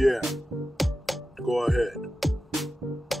Yeah. Go ahead.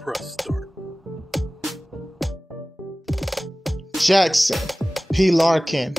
Press start. Jackson P. Larkin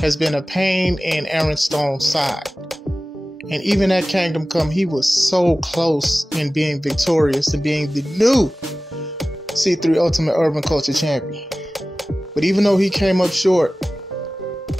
has been a pain in Aaron Stone's side. And even at Kingdom Come, he was so close in being victorious and being the new C3 Ultimate Urban Culture Champion. But even though he came up short,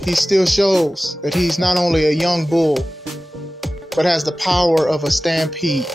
he still shows that he's not only a young bull, but has the power of a stampede.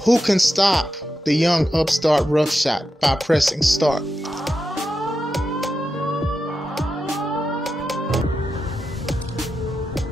Who can stop the young upstart roughshot by pressing start?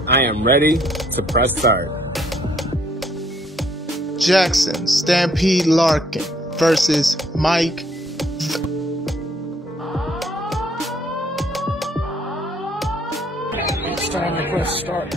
I am ready to press start. Jackson Stampede Larkin versus Mike. It's time to press start.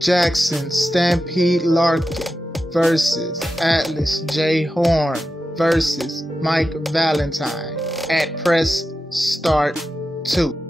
Jackson Stampede Larkin versus Atlas J. Horn versus Mike Valentine at press start 2.